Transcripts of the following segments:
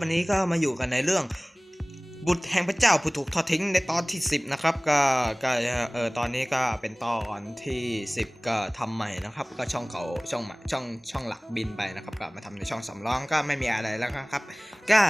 วันนี้ก็มาอยู่กันในเรื่อง บุตรแห่งพระเจ้าผู้ถูกทอดทิ้งในตอนที่ 10 นะครับ ก็ก็เออตอนนี้ก็เป็นตอนที่ 10 ก็ทำใหม่นะครับ ก็ช่องเขาช่องใหม่ช่องช่องหลักบินไปนะครับก็มาทำในช่องสำรองก็ไม่มีอะไรแล้วครับ ก็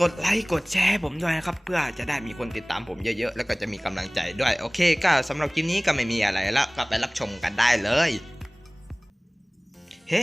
กดไลค์กดแชร์ผมด้วยนะครับ เพื่อจะได้มีคนติดตามผมเยอะๆ แล้วก็จะมีกำลังใจด้วยโอเค ก็สำหรับคลิปนี้ก็ไม่มีอะไรแล้วก็ไปรับชมกันได้เลยเฮ้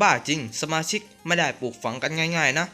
บ้าจริง สมาชิกไม่ได้ปลูกฝังกันง่าย ๆ นะ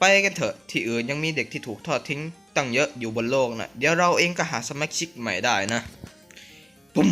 ไปกันเถอะที่อื่นยังมีเด็กที่ถูกทอดทิ้ง ตั้งเยอะอยู่บนโลกนะเดี๋ยวเราเองก็หาสมาชิกใหม่ได้นะปุ่ม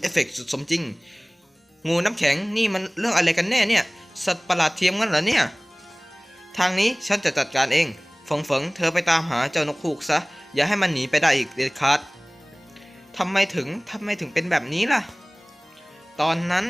เอฟเฟกต์สุดสมจริง งูน้ำแข็งนี่มันเรื่องอะไรกันแน่เนี่ย สัตว์ประหลาดเทียมกันเหรอเนี่ย ทางนี้ฉันจะจัดการเองฝงฝงเธอไปตามหาเจ้านกฮูกซะ อย่าให้มันหนีไปได้อีกเด็ดขาดทำไมถึงทำไมถึงเป็นแบบนี้ล่ะ ตอนนั้น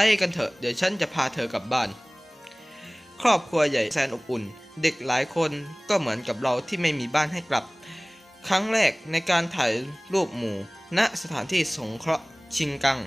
ไปกันเถอะ เดี๋ยวฉันจะพาเธอกลับบ้าน ครอบครัวใหญ่แสนอบอุ่น เด็กหลายคนก็เหมือนกับเราที่ไม่มีบ้านให้กลับ ครั้งแรกในการถ่ายรูปหมู่ ณสถานที่สงเคราะห์ชิงกัง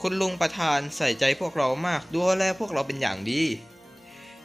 คุณลุงประธานใส่ใจพวกเรามากดูแลพวกเราเป็นอย่างดี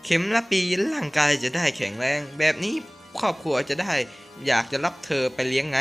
เข็มละปีร่างกายจะได้แข็งแรง แบบนี้ครอบครัวจะได้อยากจะรับเธอไปเลี้ยงไง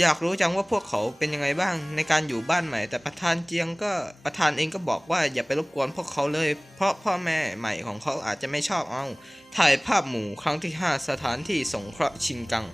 อยากรู้จังว่าพวกเขาเป็นยังไงบ้างในการอยู่บ้านใหม่ แต่ประธานเจียงก็ประธานเองก็บอกว่าอย่าไปรบกวนพวกเขาเลย เพราะพ่อแม่ใหม่ของเขาอาจจะไม่ชอบเอา ถ่ายภาพหมู่ครั้งที่ 5 สถานที่สงเคราะห์ชินกัง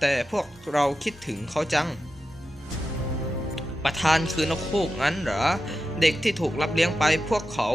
แต่พวกเราคิดถึงเขาจัง ประธานคือนกคูกงั้นเหรอ เด็กที่ถูกรับเลี้ยงไปพวกเขา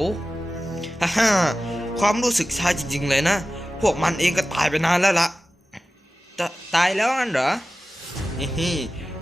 ฮ่าฮ่าความรู้สึกชาจริงๆเลยนะ พวกมันเองก็ตายไปนานแล้วละตตายแล้วงั้นเหรอ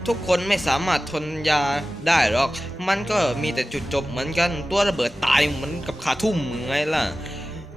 ทุกคนไม่สามารถทนยาได้หรอก มันก็มีแต่จุดจบเหมือนกัน ตัวระเบิดตายเหมือนกับขาทุ่มไงล่ะ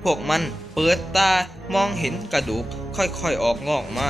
พวกมันเปิดตามองเห็นกระดูกค่อยๆออกงอกมา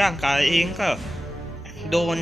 ร่างกายเองก็โดน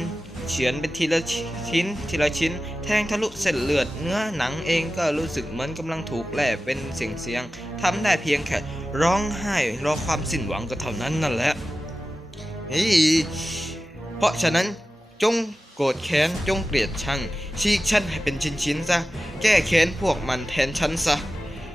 เฉือนเป็นทีละชิ้นทีละชิ้น แทงทะลุเส้นเลือดเนื้อหนังเองก็รู้สึกเหมือนกำลังถูกแล่เป็นเสียงเสียงๆทำได้เพียงแค่ร้องไห้รอความสิ้นหวังก็เท่านั้นนั่นแหละเฮ้ เพราะฉะนั้นจงโกรธแค้นจงเกลียดชังฉีกฉันให้เป็นชิ้นๆซะแก้แค้นพวกมันแทนฉันซะ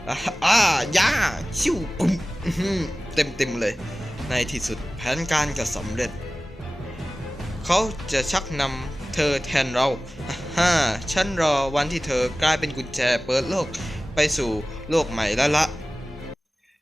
อ่าอ่าย่าชิวปุ่มเต็มเต็มๆเลย ในที่สุดแผนการก็สำเร็จ เขาจะชักนำเธอแทนเราฮ่าฉันรอวันที่เธอกลายเป็นกุญแจเปิดโลกไปสู่โลกใหม่แล้วละ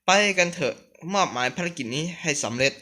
ไปกันเถอะมอบหมายภารกิจนี้ให้สำเร็จ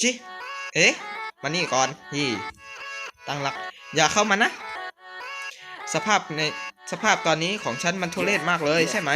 ชิเอ๊ะ มานี่ก่อนฮี่ตั้งหลัก อย่าเข้ามานะ สภาพในสภาพตอนนี้ของฉันมันทุเรศมากเลยใช่ไหม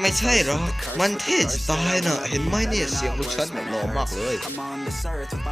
ไม่ใช่หรอกมันเท่จะตายเน่ะเห็นไหมเนี่ยเสียงลูกฉันน่ะหล่อมากเลย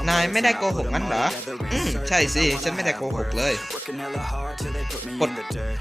นายไม่ได้โกหกงั้นเหรอ อืมใช่สิ ฉันไม่ได้โกหกเลยปลด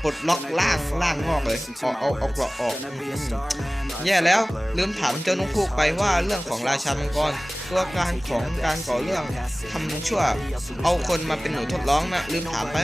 ปลดล็อกล่างล่างงอกเลย เอาเอาเอากราะออกอืมแย่แล้วลืมถามเจ้านุกพูกไปว่าเรื่องของราชามังกร ตัวการของการก่อเรื่องทำชั่ว เอาคนมาเป็นหนูทดลองนะลืมถามไป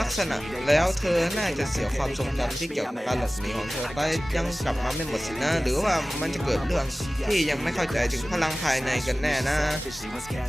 ลักษณะแล้วเธอน่าจะเสียความทรงจำที่เกี่ยวกับการหลบหนีของเธอไปยังกลับมาไม่หมดสินะ หรือว่ามันจะเกิดเรื่องที่ยังไม่เข้าใจถึงพลังภายในกันแน่นะ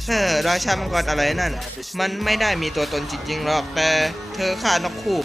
เออราชามังกรอะไรนั่น มันไม่ได้มีตัวตนจริงๆหรอกแต่เธอฆ่านกคู่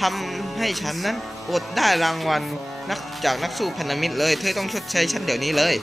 ทำให้ฉันนั้นอดได้รางวัลนักจากนักสู้พันธมิตรเลย เธอต้องชดใช้ฉันเดี๋ยวนี้เลย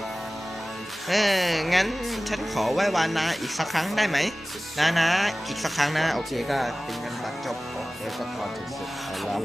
เออ งั้นฉันขอไหว้วานนาอีกสักครั้งได้ไหม นานาอีกสักครั้งนะ โอเคก็เป็นกันบัตรจบโอเคก็พอถึงสุดแล้ว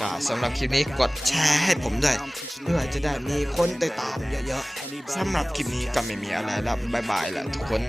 ก็สำหรับคลิปนี้กดแชร์ให้ผมด้วยเพื่อจะได้มีคนติดตามเยอะๆสำหรับคลิปนี้ก็ไม่มีอะไรแล้ว บ๊ายบายแหละทุกคน